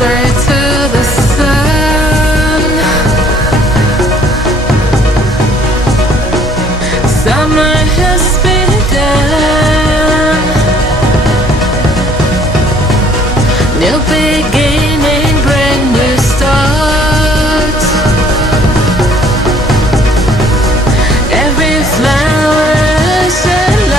say to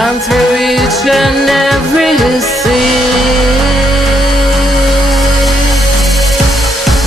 time for each and every scene.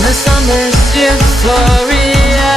The summer's euphoria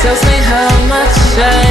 tells me how much I.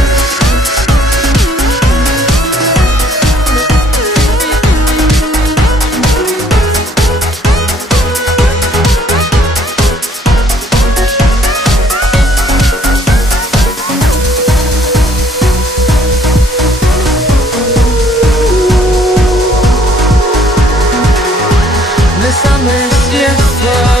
summer's youthful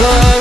love.